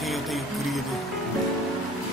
quem eu tenho crido.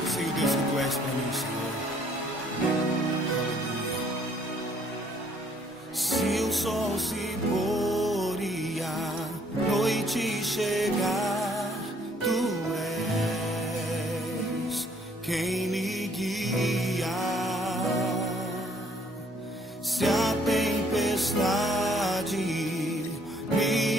Eu sei o Deus que tu és para mim, Senhor. Aleluia. Se o sol se borear, noite chegar.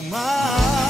you.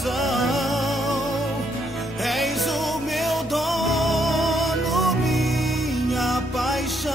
coração. És o meu dono, minha paixão,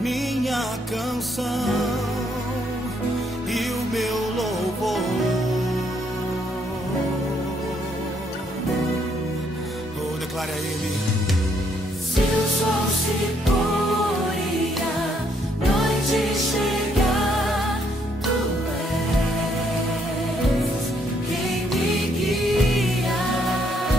minha canção e o meu louvor. Vou declarar é a Ele. Se o sol se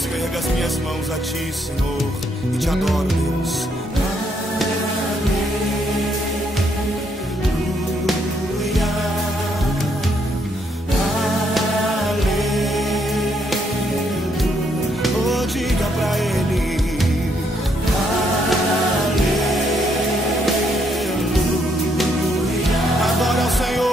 esfrega as minhas mãos a ti, Senhor, e te adoro, Deus.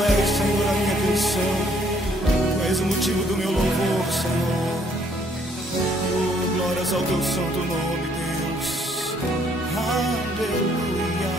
Tu és, Senhor, a minha canção. Tu és o motivo do meu louvor, Senhor. Oh, glórias ao teu santo nome, Deus. Aleluia.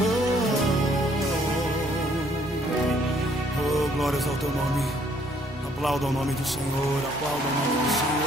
Oh, oh, oh. oh glórias ao teu nome. Aplauda o nome do Senhor. Aplauda o nome do Senhor.